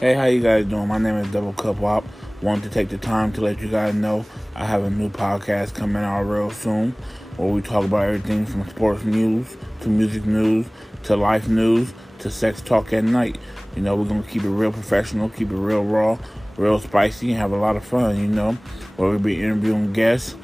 Hey, how you guys doing? My name is Double Cup Wop. Wanted to take the time to let you guys know I have a new podcast coming out real soon where we talk about everything from sports news to music news to life news to sex talk at night. You know, we're gonna keep it real professional, keep it real raw, real spicy, and have a lot of fun. You know, where we'll be interviewing guests,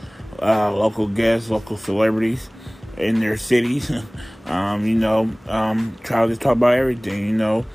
uh, local guests, local celebrities in their cities. um, you know, um, try to talk about everything. You know,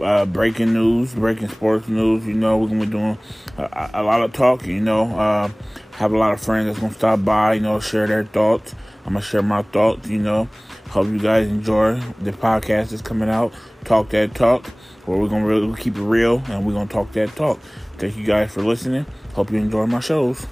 uh, breaking news, breaking sports news. You know, we're gonna be doing a, a lot of talking. You know, uh, have a lot of friends that's gonna stop by. You know, share their thoughts. I'm gonna share my thoughts. You know, hope you guys enjoy the podcast that's coming out. Talk that talk, where we're gonna really keep it real and we're gonna talk that talk. Thank you guys for listening. Hope you enjoy my shows.